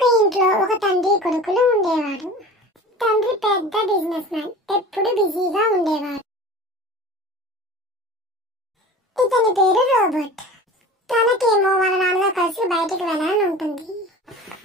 ఒక ఇంట్లో ఒక తండ్రి కొడుకులు ఉండేవారు. తండ్రి పెద్ద బిజినెస్ మ్యాన్ ఎప్పుడు బిజీగా ఉండేవారు. ఇతని పేరు రోబర్ట్. తనకేమో వాళ్ళ నాన్నతో కలిసి బయటికి వెళ్ళాలని ఉంటుంది.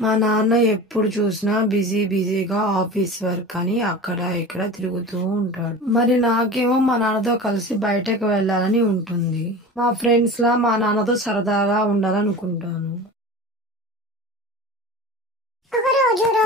మా నాన్న ఎప్పుడు చూసినా బిజీ బిజీగా ఆఫీస్ వర్క్ అని అక్కడ ఇక్కడ తిరుగుతూ ఉంటాడు. మరి నాకేమో మా నాన్నతో కలిసి బయటకు వెళ్ళాలని ఉంటుంది. మా ఫ్రెండ్స్ లా మా నాన్నతో సరదాగా ఉండాలనుకుంటాను.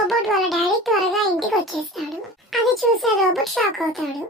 రోబోట్ వాళ్ళ డాడీ త్వరగా ఇంటికి వచ్చేస్తాడు. అది చూసే రోబోట్ షాక్ అవుతాడు.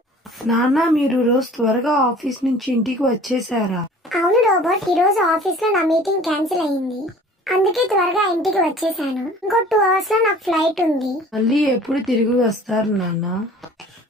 నాన్న మీరు రోజు త్వరగా ఆఫీస్ నుంచి ఇంటికి వచ్చేసారా? అవును రోబోట్ ఈ రోజు ఆఫీస్లో నా మీటింగ్ క్యాన్సిల్ అయింది. అందుకే త్వరగా ఇంటికి వచ్చేసాను. ఇంకో టూ అవర్స్లో నాకు ఫ్లైట్ ఉంది. మళ్ళీ ఎప్పుడు తిరిగి వస్తారు నాన్న?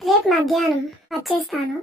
రేపు మధ్యాహ్నం వచ్చేస్తాను.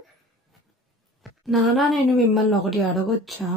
నాన్న నేను మిమ్మల్ని ఒకటి అడగొచ్చా?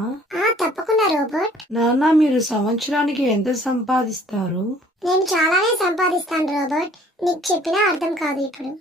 తప్పకుండా రోబోట్. నాన్న మీరు సంవత్సరానికి ఎంత సంపాదిస్తారు? నేను చాలానే సంపాదిస్తాను రోబోట్. నీకు చెప్పినా అర్థం కాదు ఇప్పుడు.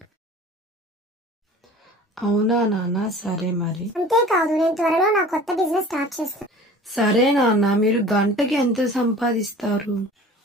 అవునా నాన్న సరే మరి. అంతేకాదు నేను త్వరలో నా కొత్త బిజినెస్ స్టార్ట్ చేస్తాను సరే నాన్న మీరు గంటకి ఎంత సంపాదిస్తారు?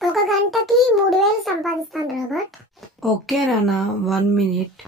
ఒక గంటకి మూడు వేలు సంపాదిస్తాను రోబోట్. ఓకే నాన్న వన్ మినిట్.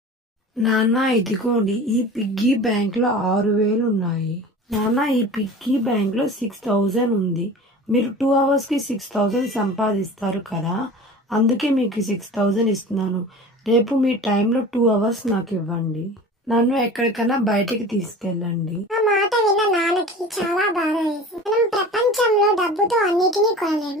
నాన్న ఇదిగోండి ఈ పిగ్గీ బ్యాంక్లో ఆరు వేలు ఉన్నాయి. నాన్న ఈ పిగ్గీ బ్యాంక్లో సిక్స్ థౌజండ్ ఉంది. మీరు టూ అవర్స్కి సిక్స్ థౌజండ్ సంపాదిస్తారు కదా? అందుకే మీకు సిక్స్ థౌజండ్ ఇస్తున్నాను. రేపు మీ టైంలో టూ అవర్స్ నాకు ఇవ్వండి. నన్ను ఎక్కడికైనా బయటికి తీసుకెళ్ళండి. ఆ మాట విన్న నాన్నకి చాలా బాధ మనం ప్రపంచంలో డబ్బుతో అన్నిటినీ కొనలేము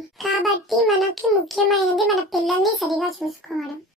కాబట్టి మన